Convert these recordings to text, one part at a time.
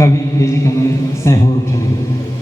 കവി രചിക്കുന്ന സ്നേഹപൂർവം ക്ഷണിക്കുന്നു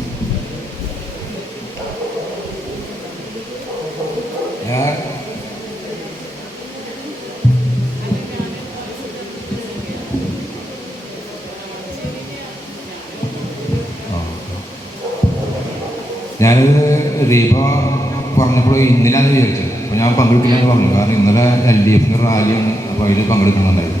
പറഞ്ഞു കാരണം ഇന്നലെ എൽ ഡി എഫിന്റെ റാലിയാണ് അപ്പോൾ അതിൽ പങ്കെടുക്കുന്നുണ്ടായിരുന്നു.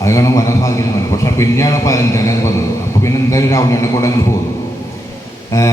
അത് കാരണം വരാൻ സാധിക്കുന്നുണ്ട് പക്ഷേ പിന്നെയാണ് പതിനെട്ടാണ് അത് പറഞ്ഞത് അപ്പോൾ പിന്നെ എന്തായാലും രാവിലെ കൂടെ അങ്ങ് പോകുന്നു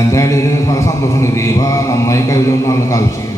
എന്തായാലും ഇതിൽ വളരെ സന്തോഷമുണ്ട്. ദീപ നന്നായി കവിത ഒന്നാണ് ആവശ്യമില്ല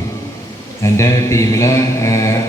എന്റെ ടീമിലെ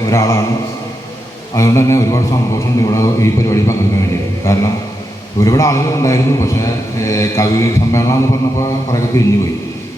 ഒരാളാണ്. അതുകൊണ്ട് തന്നെ ഒരുപാട് സന്തോഷമുണ്ട് ഇവിടെ ഈ പരിപാടി പങ്കെടുക്കാൻ വേണ്ടി കാരണം ഒരുപാട് ആളുകൾ ഉണ്ടായിരുന്നു. പക്ഷേ കവി സമ്മേളനം എന്ന് പറഞ്ഞപ്പോൾ കുറേയൊക്കെ പിരിഞ്ഞു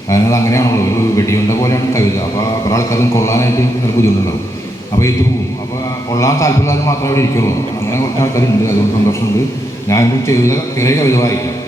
കാരണം അങ്ങനെയാണല്ലോ. ഒരു വെടിയുണ്ട പോലെയാണ് കവിത. അപ്പോൾ കുറേ ആൾക്കാരും കൊള്ളാനായിട്ട് ഒരു ബുദ്ധിമുട്ടുണ്ടാവും. അപ്പോൾ ഇത് പോകും അപ്പോൾ കൊള്ളാൻ താല്പര്യമുള്ളവർ മാത്രമേ അവിടെ ഇരിക്കുള്ളൂ. അങ്ങനെ കുറച്ച് ആൾക്കാരുണ്ട്. അതുകൊണ്ട് സന്തോഷമുണ്ട്. ഞാൻ ചെയ്ത ചെറിയ കവിത വായിക്കാം.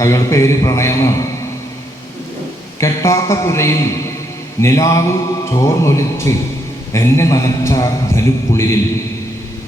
കവിയുടെ പേര് പ്രണയമാണ്. കെട്ടാത്ത പുഴയിൽ നിലാവ് ചോർന്നൊലിച്ച് എന്നെ നനച്ച ധനുപ്പുളിയിൽ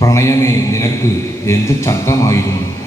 പ്രണയമേ നിനക്ക് എന്ത് ചന്തമായിരുന്നു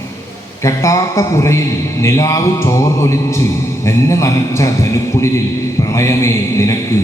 കെട്ടാത്ത പുരയിൽ നിലാവ് ചോർന്നൊലിച്ച് എന്നെ നനച്ച ധനുക്കുളിരിൽ പ്രണയമേ നിനക്ക്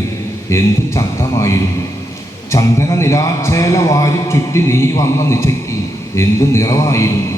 എന്ത് ചന്തമായിരുന്നു? ചന്ദന നിലാച്ചേല വാരി ചുറ്റി നീ വന്ന നിശയ്ക്ക് എന്ത് നിറവായിരുന്നു?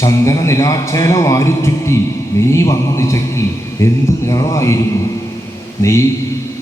ചന്ദന നിലാച്ചേല വാരി ചുറ്റി നീ വന്ന നിശയ്ക്ക് എന്ത് നിറവായിരുന്നു? നീ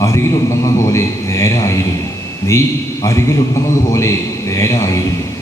അരികിലുണ്ടെന്ന പോലെ നേരായിരുന്നു. നീ അരികിലുണ്ടെന്നത് പോലെ നേരായിരുന്നു.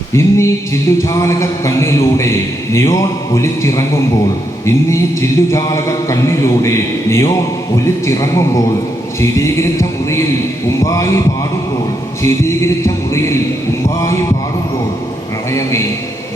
ഇന്നീ ചില്ലുചാലക കണ്ണിലൂടെ നിയോൺ ഒലിച്ചിറങ്ങുമ്പോൾ ഇന്നീ ചില്ലുചാലക കണ്ണിലൂടെ നിയോൺ ഒലിച്ചിറങ്ങുമ്പോൾ ശീതീകരിച്ച മുറിയിൽ ഉമ്പായി പാടുമ്പോൾ ശീതീകരിച്ച മുറിയിൽ ഉമ്പായി പാടുമ്പോൾ പ്രണയമേ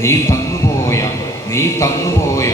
നീ തന്നുപോയ നീ തന്നുപോയ.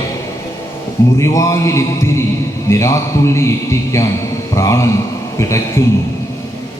മുറിവായിലിത്തിരി നിലാത്തുള്ളി ഇറ്റിക്കാൻ പ്രാണൻ പിടയ്ക്കുന്നു.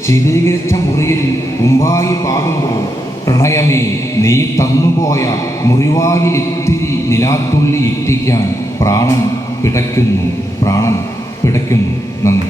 ശീതീകരിച്ച മുറിയിൽ ഉമ്പായി പാടുമ്പോൾ പ്രണയമേ നീ തന്നുപോയ മുറിവായിലിത്തിരി നിലാത്തുള്ളി ഇട്ടിക്കാൻ പ്രാണൻ പിടയ്ക്കുന്നു. പ്രാണൻ പിടയ്ക്കുന്നു. നന്ദി.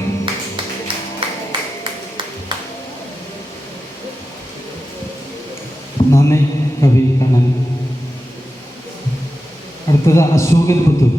നന്ദി കവി കണ്ണൻ. അടുത്തത് അശോകൻ പുത്തൂർ.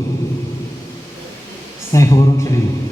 സ്നേഹപൂർവം ക്ഷണിക്കുന്നു.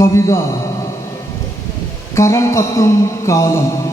കവിത. കരൾ കത്തും കാലം.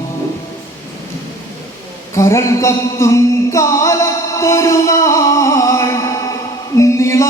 കരൾ കത്തും കാലത്തൊരു നാൾ നിള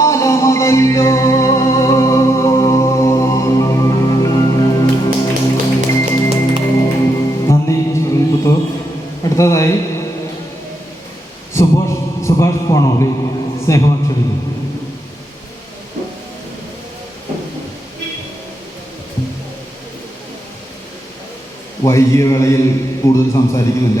വേളയിൽ കൂടുതൽ സംസാരിക്കുന്നില്ല.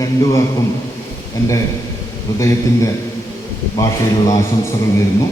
രണ്ടു പേർക്കും എന്റെ ഹൃദയത്തിന്റെ ഭാഷയിലുള്ള ആശംസകൾ നേരുന്നു.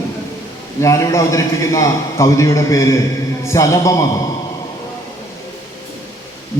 ഞാനിവിടെ അവതരിപ്പിക്കുന്ന കവിതയുടെ പേര് ശലഭമതം.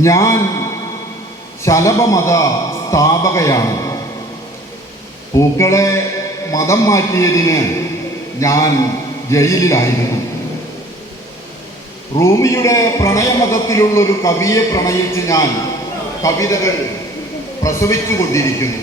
ഞാൻ ശലഭമത സ്ഥാപകയാണ്. പൂക്കളെ മതം മാറ്റിയതിന് ഞാൻ ജയിലിലായിരുന്നു. റൂമിയുടെ പ്രണയമതത്തിലുള്ള ഒരു കവിയെ പ്രണയിച്ച് ഞാൻ കവിതകൾ പ്രസവിച്ചുകൊണ്ടിരിക്കുന്നു.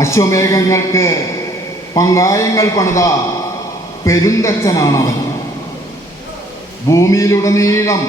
അശ്വമേഘങ്ങൾക്ക് പങ്കായങ്ങൾ പണിത പെരുന്തച്ഛനാണവൻ. ഭൂമിയിലുടനീളം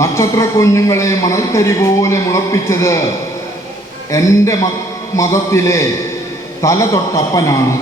നക്ഷത്ര കുഞ്ഞുങ്ങളെ മണൽത്തരി പോലെ മുളപ്പിച്ചത് എന്റെ മതത്തിലെ തല തൊട്ടപ്പനാണ്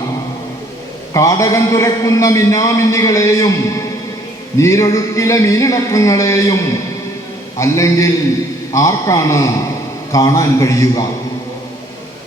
കാടകം തുരക്കുന്ന മിന്നാമിന്നികളെയും നീരൊഴുക്കിലെ മീനിണക്കങ്ങളെയും അല്ലെങ്കിൽ ആർക്കാണ് കാണാൻ കഴിയുക?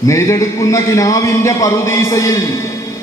നെയ്തെടുക്കുന്ന കിനാവിന്റെ പറുദീസയിൽ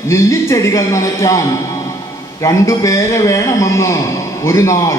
ലില്ലിച്ചെടികൾ നനയ്ക്കാൻ രണ്ടു പേരെ വേണമെന്ന് ഒരു നാൾ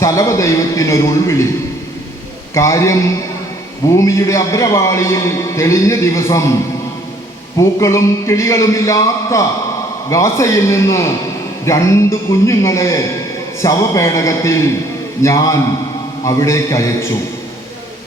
ശലഭദൈവത്തിനൊരു ഉൾവിളി. കാര്യം ഭൂമിയുടെ അഗ്രവാളിയിൽ തെളിഞ്ഞ ദിവസം പൂക്കളും കിളികളുമില്ലാത്ത ഗാസയിൽ നിന്ന് രണ്ട് കുഞ്ഞുങ്ങളെ ശവപേടകത്തിൽ ഞാൻ അവിടേക്ക് അയച്ചു.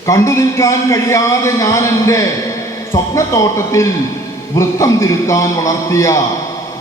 കണ്ടു നിൽക്കാൻ കഴിയാതെ ഞാൻ എന്റെ സ്വപ്നത്തോട്ടത്തിൽ വൃത്തം തിരുത്താൻ വളർത്തിയ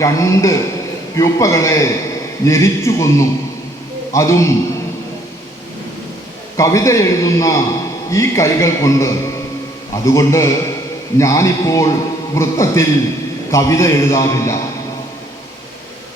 രണ്ട് പ്യൂപ്പകളെ ഞെരിച്ചു കൊന്നു. അതും കവിത എഴുതുന്ന ഈ കൈകൾ കൊണ്ട്. അതുകൊണ്ട് ഞാനിപ്പോൾ വൃത്തത്തിൽ കവിത എഴുതാറില്ല.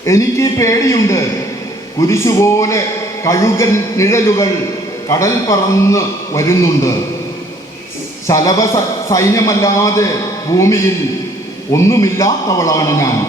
എനിക്ക് പേടിയുണ്ട്. കുരിശുപോലെ കഴുകൻ നിഴലുകൾ കടൽ പറന്ന് വരുന്നുണ്ട്. ശലഭ സൈന്യമല്ലാതെ ഭൂമിയിൽ ഒന്നുമില്ലാത്തവളാണ് ഞാൻ.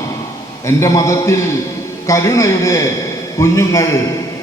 എന്റെ മതത്തിൽ കരുണയുടെ കുഞ്ഞുങ്ങൾ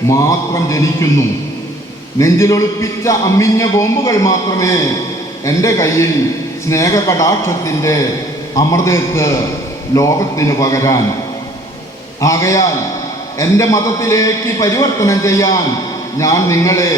മാത്രം ജനിക്കുന്നു. നെഞ്ചിലൊളിപ്പിച്ച അമ്മിഞ്ഞ ബോംബുകൾ മാത്രമേ എന്റെ കയ്യിൽ സ്നേഹകടാക്ഷത്തിന്റെ അമൃതത്ത് ലോകത്തിന് പകരാൻ. ആകയാൽ എന്റെ മതത്തിലേക്ക് പരിവർത്തനം ചെയ്യാൻ ഞാൻ നിങ്ങളെ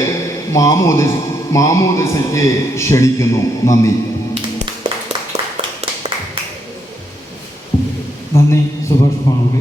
മാമോദി മാമോദിസയ്ക്ക് ക്ഷണിക്കുന്നു. നന്ദി. നന്ദി. സുഭാഷ് പോണോളി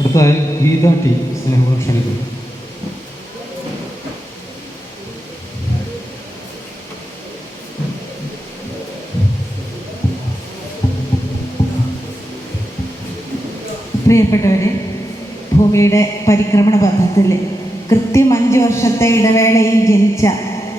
അടുത്തതായി ഗീത ടി. സ്നേഹ ക്ഷണിക്കുന്നു പ്രിയപ്പെട്ടവരെ ഭൂമിയുടെ പരിക്രമണ പഥത്തിൽ കൃത്യം അഞ്ച് വർഷത്തെ ഇടവേളയിൽ ജനിച്ച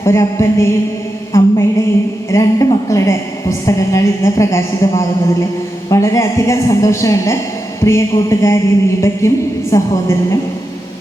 ഒരപ്പന്റെയും അമ്മയുടെയും രണ്ട് മക്കളുടെ പുസ്തകങ്ങൾ ഇന്ന് പ്രകാശിതമാകുന്നതിൽ വളരെയധികം സന്തോഷമുണ്ട്. പ്രിയ കൂട്ടുകാരി ദീപയ്ക്കും സഹോദരനും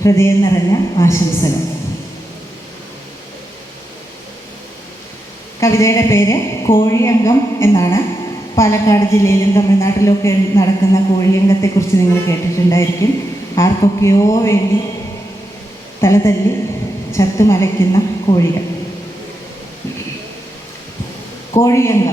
ഹൃദയം നിറഞ്ഞ ആശംസകൾ. കവിതയുടെ പേര് കോഴിയംഗം എന്നാണ്. പാലക്കാട് ജില്ലയിലും തമിഴ്നാട്ടിലൊക്കെ നടക്കുന്ന കോഴിയംഗത്തെക്കുറിച്ച് നിങ്ങൾ കേട്ടിട്ടുണ്ടായിരിക്കും. ആർക്കൊക്കെയോ വേണ്ടി തലതല്ലി ചത്തുമലയ്ക്കുന്ന കോഴികൾ. കോഴിയങ്ക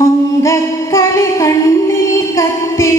അങ്കക്കളി കണ്ണിൽ കത്തി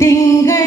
തിങ്കൾ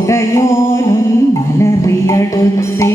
ഉടയോനും മലറിയടുത്തേ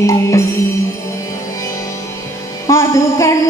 അതു കണ്ട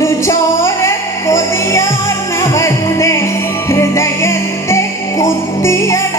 ചുടുചോര കൊതിയാർന്നവരുടെ ഹൃദയത്തെ കുത്തിയട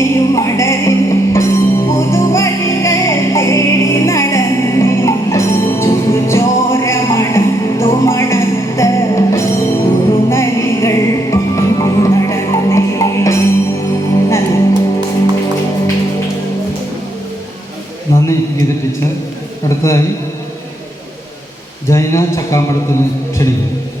ജൈന ചക്കാമ്പടത്തിന് ക്ഷണിക്കുന്നു.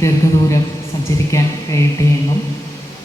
ദീർഘദൂരം സഞ്ചരിക്കാൻ കഴിയട്ടെ എന്നും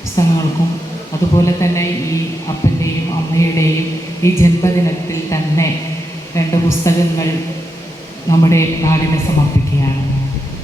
പുസ്തകങ്ങൾക്കും അതുപോലെ തന്നെ ഈ അപ്പന്റെയും അമ്മയുടെയും ഈ ജന്മദിനത്തിൽ തന്നെ രണ്ട് പുസ്തകങ്ങൾ നമ്മുടെ നാടിനെ സമർപ്പിക്കുകയാണ്.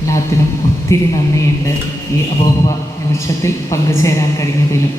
എല്ലാത്തിനും ഒത്തിരി നന്ദിയുണ്ട്. ഈ അപൂർവ നിമിഷത്തിൽ പങ്കുചേരാൻ കഴിഞ്ഞതിലും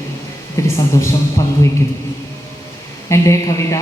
ഒത്തിരി സന്തോഷം പങ്കുവയ്ക്കുന്നു. എന്റെ കവിത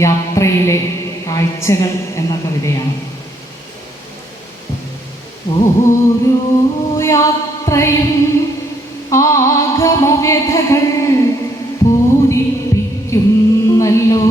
യാത്രയിലെ കാഴ്ചകൾ എന്ന കവിതയാണ്. ഓരോ യാത്രയും ആഗമവ്യഥകൾ പൂരിപ്പിക്കുന്നല്ലോ.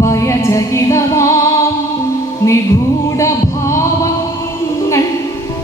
ഭയചകിതമാം നിഗൂഢഭാവങ്ങൾ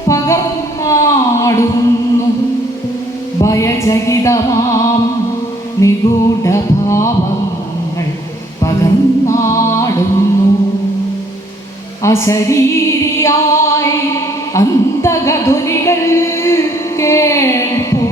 പകർന്നാടുന്നു. ഭയചകിതമാം നിഗൂഢഭാവങ്ങൾ പകർന്നാടുന്നു. അശരീരിയായി അന്തകധ്വനികൾ കേൾപ്പൂ.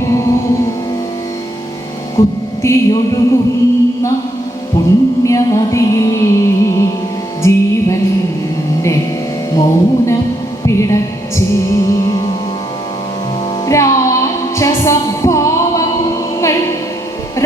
കുത്തിയൊഴുകുന്ന പുണ്യനദിയിൽ ജീവന്റെ മൗന പിടച്ചി രാക്ഷസഭാവങ്ങൾ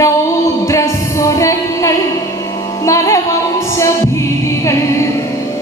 രൗദ്രസ്വരങ്ങൾ നരവംശഭീതികൾ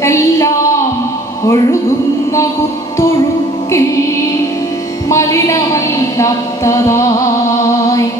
എല്ലാം ഒഴുകുന്ന കുത്തൊഴുക്കിൽ മലിനമല്ലാത്തതായി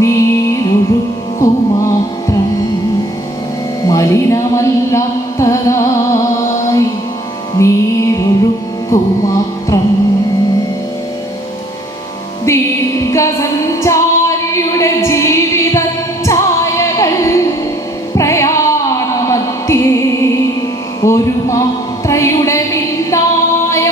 നീരൊഴുക്കു മാത്രം മലിനമല്ലാത്തതായി നീരൊഴുക്കു മാത്രം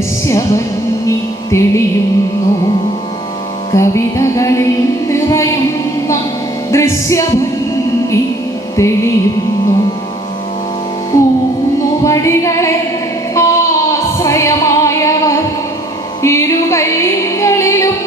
ദൃശ്യഭംഗി തെളിയുന്നു. കവിതകളിൽ നിറയുന്ന ദൃശ്യഭംഗി തെളിയുന്നു. ഊന്നുവടികളെ ആശ്രയമായവർ ഇരുകൈകളിലും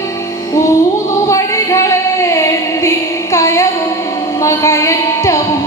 ഊന്നുവടികളേന്തി കയറുന്ന കയറ്റവും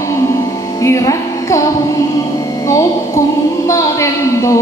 ഇറക്കവും നോക്കുന്നതെന്തോ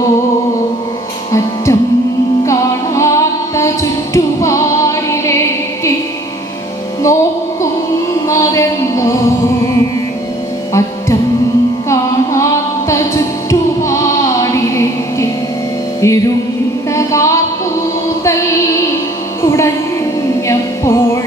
ചുറ്റുപാടിലേക്ക് നോക്കുന്നതെന്നോ അറ്റം കാണാത്ത ചുറ്റുപാടിലേക്ക് ഇരുണ്ട കാക്കൂത്തൽ കുടഞ്ഞപ്പോൾ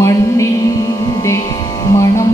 മണ്ണിന്റെ മണം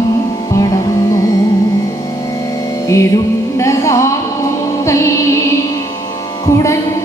പടർന്നു. ഇരുണ്ട കാക്കൂത്തൽ കുടഞ്ഞപ്പോൾ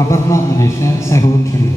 അപർണ അനീഷ സഹോദരി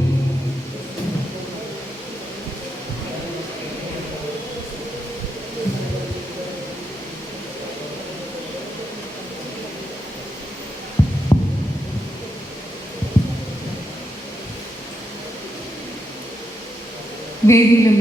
വേദിയിലും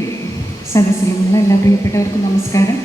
സദസ്സിലുമുള്ള എല്ലാ പ്രിയപ്പെട്ടവർക്കും നമസ്കാരം.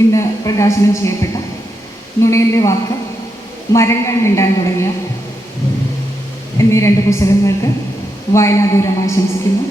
ഇന്ന് പ്രകാശനം ചെയ്യപ്പെട്ട നുണയിലെ വാക്ക് മരങ്ങൾ മിണ്ടാൻ തുടങ്ങിയ എന്നീ രണ്ട് പുസ്തകങ്ങൾക്ക് വായനാദൂരം ആശംസിക്കുന്നു.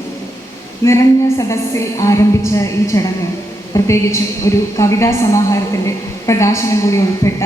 നിറഞ്ഞ സദസ്സിൽ ആരംഭിച്ച ഈ ചടങ്ങ് പ്രത്യേകിച്ചും ഒരു കവിതാ സമാഹാരത്തിന്റെ പ്രകാശനം കൂടി ഉൾപ്പെട്ട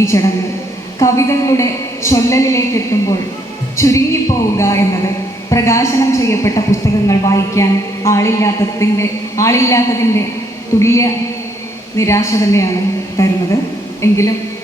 ഈ ചടങ്ങ് കവിതകളുടെ ചൊല്ലലിലേക്ക് എത്തുമ്പോൾ ചുരുങ്ങിപ്പോവുക എന്നത് പ്രകാശനം ചെയ്യപ്പെട്ട പുസ്തകങ്ങൾ വായിക്കാൻ ആളില്ലാത്തതിന്റെ ആളില്ലാത്തതിന്റെ തുല്യ നിരാശ തന്നെയാണ് തരുന്നത്. എങ്കിലും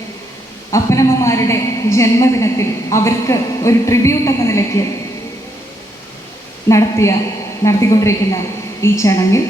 അപ്പനമ്മമാരുടെ ജന്മദിനത്തിൽ അവർക്ക് ഒരു ട്രിബ്യൂട്ട് എന്ന നിലയ്ക്ക് നടത്തിയ നടത്തിക്കൊണ്ടിരിക്കുന്ന ഈ ചടങ്ങിൽ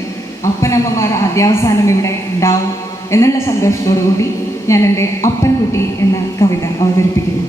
അപ്പനമ്മമാർ ആദ്യാവസാനം ഇവിടെ ഉണ്ടാവും എന്നുള്ള സന്തോഷത്തോടുകൂടി ഞാൻ എന്റെ അപ്പൻകുട്ടി എന്ന കവിത അവതരിപ്പിക്കുന്നു.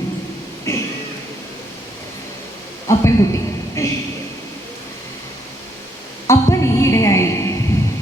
അപ്പൻകുട്ടി. അപ്പൻ ഈയിടെയായി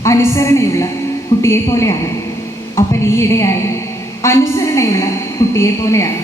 അനുസരണയുള്ള കുട്ടിയെ പോലെയാണ് അപ്പൻ ഈയിടെയായി അനുസരണയുള്ള കുട്ടിയെ പോലെയാണ്.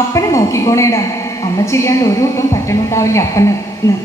അപ്പനെ നോക്കിക്കോണേടാ അമ്മ ചെയ്യാണ്ട് ഒരു ഒട്ടും പറ്റണുണ്ടാവില്ല അപ്പന് എന്ന്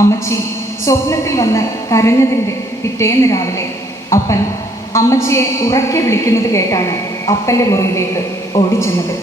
അമ്മച്ചി സ്വപ്നത്തിൽ വന്ന് കരഞ്ഞതിന്റെ പിറ്റേന്ന് രാവിലെ അപ്പൻ അമ്മച്ചിയെ ഉറക്കെ വിളിക്കുന്നത് കേട്ടാണ് അപ്പന്റെ മുറിയിലേക്ക് ഓടിച്ചെന്നത്.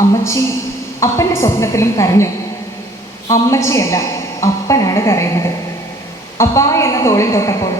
അമ്മച്ചി അപ്പന്റെ സ്വപ്നത്തിലും കരഞ്ഞു. അമ്മച്ചിയല്ല അപ്പനാണ് കരയുന്നത്. അപ്പാ എന്ന തോളിൽ തൊട്ടപ്പോൾ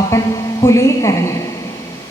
അപ്പൻ കുലുങ്ങിക്കരഞ്ഞു.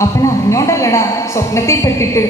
അപ്പൻ അറിഞ്ഞോണ്ടല്ലടാ സ്വപ്നത്തിൽ പെട്ടിട്ട്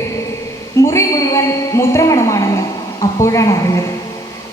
മുറി മുഴുവൻ മൂത്രമണമാണെന്ന് അപ്പോഴാണ് അറിഞ്ഞത്.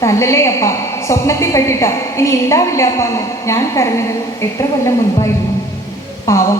തല്ലല്ലേ അപ്പ സ്വപ്നത്തിൽ പെട്ടിട്ട ഇനി ഉണ്ടാവില്ല അപ്പാന്ന് ഞാൻ കരഞ്ഞത് എത്ര കൊല്ലം മുൻപായിരുന്നു. പാവം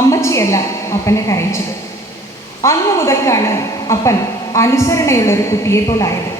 അമ്മച്ചിയല്ല അപ്പനെ കരയിച്ചത്. അന്ന് മുതൽക്കാണ് അപ്പൻ അനുസരണയുള്ള ഒരു കുട്ടിയെ പോലായത്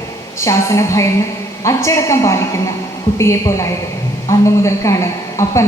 ശാസന ഭയന്ന് അച്ചടക്കം പാലിക്കുന്ന കുട്ടിയെ പോലായത് അന്ന് മുതൽക്കാണ് അപ്പൻ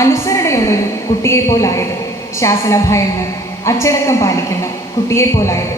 അനുസരണയുള്ള ഒരു കുട്ടിയെ പോലായത് ശാസന ഭയന്ന് അച്ചടക്കം പാലിക്കുന്ന കുട്ടിയെ പോലായത്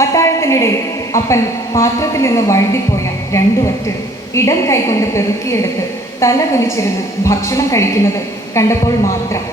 അത്താഴത്തിനിടയിൽ അപ്പൻ പാത്രത്തിൽ നിന്ന് വഴുതിപ്പോയ രണ്ടു വറ്റ് ഇടം കൈകൊണ്ട് പെറുക്കിയെടുത്ത് തല കുലിച്ചിരുന്ന് ഭക്ഷണം കഴിക്കുന്നത് കണ്ടപ്പോൾ മാത്രം.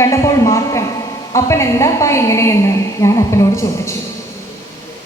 കണ്ടപ്പോൾ മാത്രം അപ്പൻ എന്താപ്പാ ഇങ്ങനെയെന്ന് ഞാൻ അപ്പനോട് ചോദിച്ചു.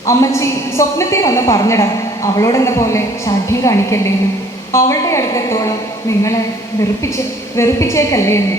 അമ്മച്ചി സ്വപ്നത്തിൽ വന്ന് പറഞ്ഞടാ അവളോടെന്ന പോലെ ശാഠ്യം കാണിക്കല്ലേ എന്ന് അവളുടെ അടുത്തെത്തോളം നിങ്ങളെ വെറുപ്പിച്ച് വെറുപ്പിച്ചേക്കല്ലേ എന്ന്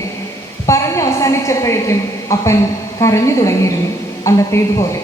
പറഞ്ഞ് അവസാനിച്ചപ്പോഴേക്കും അപ്പൻ കരഞ്ഞു തുടങ്ങിയിരുന്നു അന്നത്തേതുപോലെ.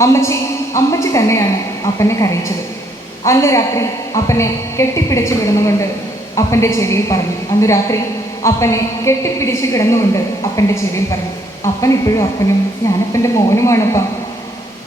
അമ്മച്ചി അമ്മച്ചി തന്നെയാണ് അപ്പനെ കരയിച്ചത്. അന്ന് രാത്രി അപ്പനെ കെട്ടിപ്പിടിച്ച് കിടന്നുകൊണ്ട് അപ്പന്റെ ചെവിയിൽ പറഞ്ഞു. അന്ന് രാത്രി അപ്പനെ കെട്ടിപ്പിടിച്ച് കിടന്നുകൊണ്ട് അപ്പന്റെ ചെവിയിൽ പറഞ്ഞു. അപ്പൻ ഇപ്പോഴും അപ്പനും ഞാനപ്പന്റെ മോനുമാണപ്പം.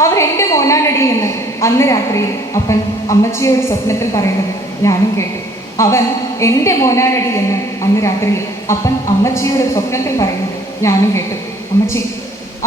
അവരെന്റെ മോനാണടി എന്ന് അന്ന് രാത്രി അപ്പൻ അമ്മച്ചിയോട് സ്വപ്നത്തിൽ പറയുന്നത് ഞാനും കേട്ടു. അവൻ എന്റെ മോനാനടി എന്ന് അന്ന് രാത്രി അപ്പൻ അമ്മച്ചിയോട് സ്വപ്നത്തിൽ പറയുന്നത് ഞാനും കേട്ടു. അമ്മച്ചി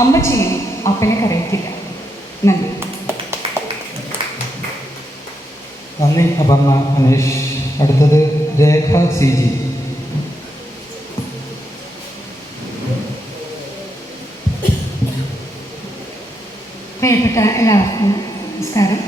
അമ്മച്ചി ഇനി അപ്പനെ കരയിക്കില്ല. നന്ദി. നന്ദി അപർണ അനേഷ് അടുത്തത് രേഖ സി ജി പ്രിയപ്പെട്ട എല്ലാവർക്കും നമസ്കാരം.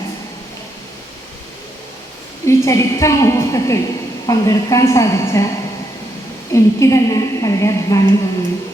ഈ ചരിത്ര മുഹൂർത്തത്തിൽ പങ്കെടുക്കാൻ സാധിച്ച എനിക്ക് തന്നെ വളരെ അഭിമാനം തോന്നുന്നു.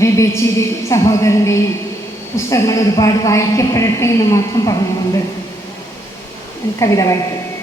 റേബേച്ചിയുടെ സഹോദരന്റെയും പുസ്തകങ്ങൾ ഒരുപാട് വായിക്കപ്പെടട്ടെ എന്ന് മാത്രം പറഞ്ഞുകൊണ്ട് കവിത വായിക്കും.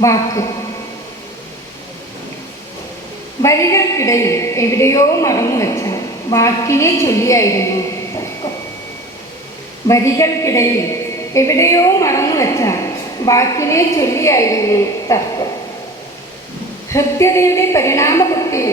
വാക്ക്. വരികൾക്കിടയിൽ എവിടെയോ മറന്നു വെച്ച വാക്കിനെ ചൊല്ലിയായിരുന്നു. വരികൾക്കിടയിൽ എവിടെയോ മറന്നു വെച്ച വാക്കിനെ ചൊല്ലിയായിരുന്നു തർക്കം. ഹൃദ്യതയുടെ പരിണാമബുദ്ധിയിൽ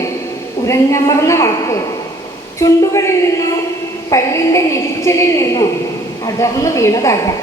ഉരഞ്ഞമർന്ന വാക്ക് ചുണ്ടുകളിൽ നിന്നോ പല്ലിന്റെ നിരിച്ചലിൽ നിന്നോ അടർന്നു വീണതാകാം.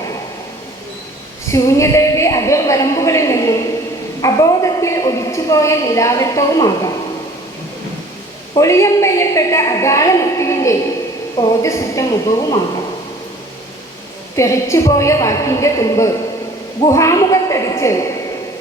ശൂന്യതയുടെ അതിർവരമ്പുകളിൽ നിന്നും അബോധത്തിൽ ഒലിച്ചുപോയ നിലാവിത്തവുമാകാം. പൊളിയം പെയ്യപ്പെട്ട അകാല മുട്ടിലിന്റെ ഓജസുറ്റ മുഖവുമാകാം. തെറിച്ചുപോയ വാക്കിന്റെ തുമ്പ് ഗുഹാമുഖത്തടിച്ച്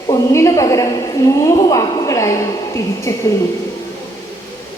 ഒന്നിനു പകരം നൂറ് വാക്കുകളായി തിരിച്ചെത്തുന്നു.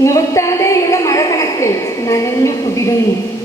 നിർത്താതെയുള്ള മഴ കണക്കിൽ നനഞ്ഞു കുതിരുന്നു.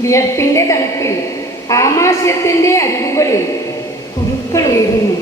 വിയർപ്പിന്റെ തണുപ്പിൽ ആമാശയത്തിന്റെ അരികുകളിൽ കുരുക്കൾ ഉയരുന്നു.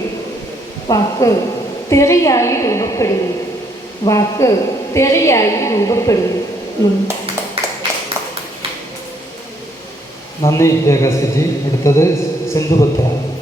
വാക്ക് തെറിയായി രൂപപ്പെടുന്നു. വാക്ക് തെറിയായി രൂപപ്പെടുന്നു. നന്ദി രേഖ സി ജി അടുത്തത് സിന്ധുപുത്ര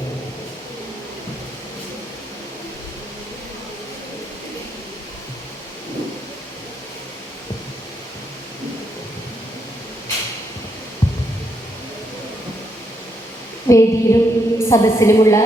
വേദിയിലും സദസ്സിലുമുള്ള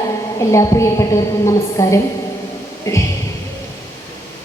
എല്ലാ പ്രിയപ്പെട്ടവർക്കും നമസ്കാരം.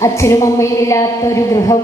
അച്ഛനും അമ്മയും ഇല്ലാത്ത ഒരു ഗൃഹം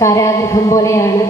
കാരാഗൃഹം പോലെയാണ്.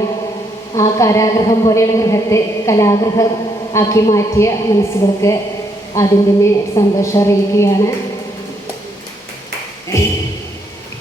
ആ കാരാഗൃഹം പോലെയുള്ള ഗൃഹത്തെ കലാഗൃഹം ആക്കി മാറ്റിയ മനസ്സുകൾക്ക് ആദ്യം തന്നെ സന്തോഷം അറിയിക്കുകയാണ്.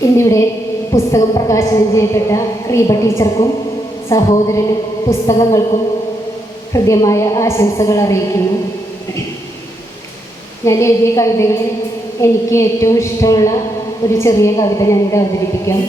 ഇന്നിവിടെ പുസ്തകം പ്രകാശനം ചെയ്യപ്പെട്ട റീബ ടീച്ചർക്കും സഹോദരനും പുസ്തകങ്ങൾക്കും ഹൃദ്യമായ ആശംസകൾ അറിയിക്കുന്നു. ഞാൻ എഴുതിയ കവിതകളിൽ എനിക്ക് ഏറ്റവും ഇഷ്ടമുള്ള ഒരു ചെറിയ കവിത ഞാനിവിടെ അവതരിപ്പിക്കാം.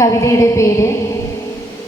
കവിതയുടെ പേര്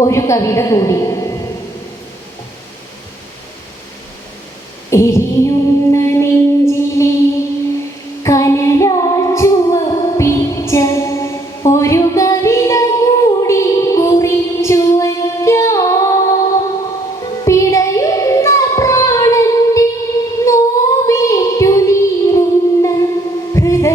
ഒരു കവിത കൂടി.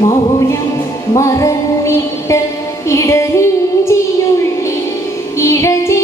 മൗനം മറന്നിട്ട് ഇടനെഞ്ചിനുള്ളിൽ ഇഴചേർന്നു